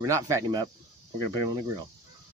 We're not fattening him up. We're gonna put him on the grill.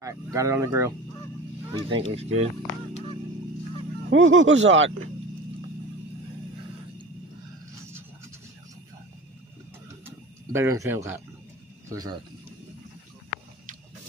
All right, got it on the grill. What do you think looks good? Who's it's hot. Better than Final Cat, for sure.